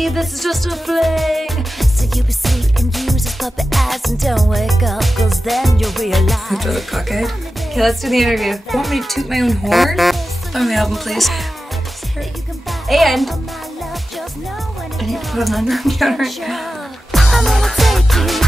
believe this is just a fling. So you be sweet and use his puppet eyes and don't wake up, cause then you'll realize. Throw the cockhead. Okay, let's do the interview. Want me to toot my own horn? Buy my album, please. And I need to put on under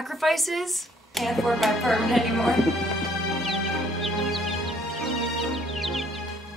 Sacrifices? Can't afford my apartment anymore.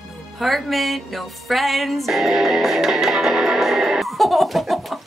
No apartment, no friends.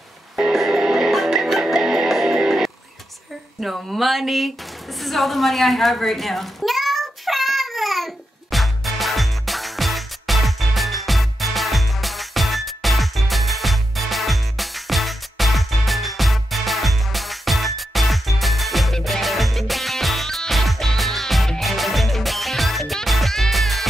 No money. This is all the money I have right now.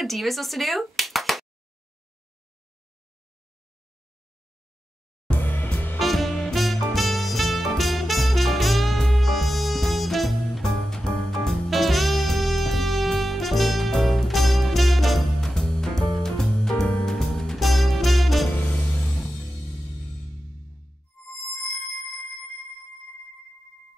What a diva is supposed to do?